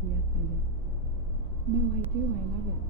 Yes, I do. No, I do. I love it.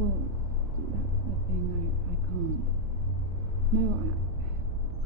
Well, that's the thing. I, I can't. No, I,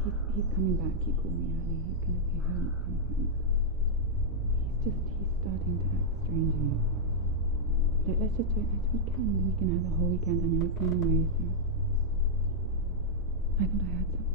he's, he's coming back. He called me early. He's going to be home at some point. He's just, he's starting to act strangely. Let's just do it next weekend. We can have the whole weekend. I know he's going away, so. I thought I heard something.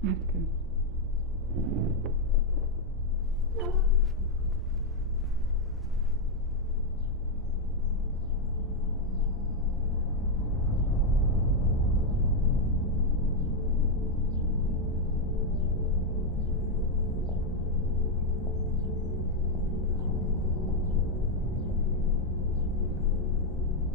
I have to go. Thank you.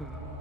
う。